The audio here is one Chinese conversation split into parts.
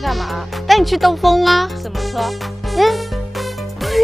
车干嘛？带你去兜风啊！什么车？嗯，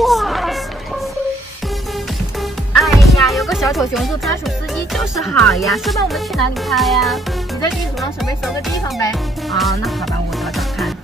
哇！哎呀，有个小丑熊做专属司机就是好呀。说吧，我们去哪里开呀？你在地图上随便搜个地方呗。啊，那好吧，我找找看。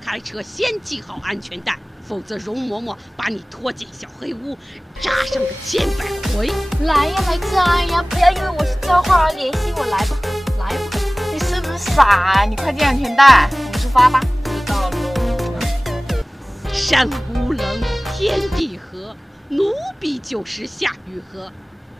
开车先系好安全带，否则容嬷嬷把你拖进小黑屋，扎上个千百回。来呀，来扎呀！不要因为我是叫号而联系我，来吧，来吧。你是不是傻？你快系安全带，我们出发吧。山无棱，天地合，奴婢就是夏雨荷。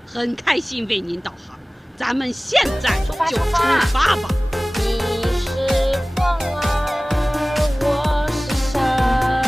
很开心为您导航，咱们现在就出发吧。你是风儿，我是沙，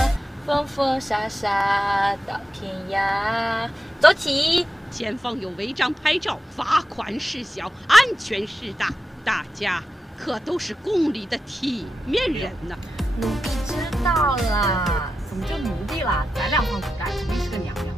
风风沙沙到天涯。走起！前方有违章拍照，罚款事小，安全事大。大家可都是宫里的体面人呢。奴婢知道啦。怎么就奴婢啦？咱俩换骨干，肯定是个娘娘。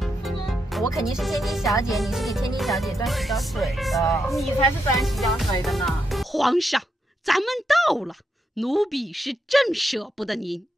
我肯定是千金小姐，你是给千金小姐端洗脚水的。你才是端洗脚水的呢。皇上，咱们到了，奴婢是真舍不得您。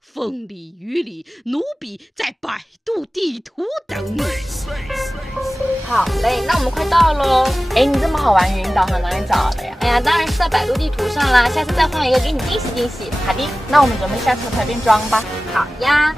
风里雨里，奴婢在百度地图等你。好嘞，那我们快到喽。哎，你这么好玩，语音导航哪里找的呀？哎呀，当然是在百度地图上啦。下次再换一个，给你惊喜惊喜。好的，那我们准备下车排便装吧。好呀。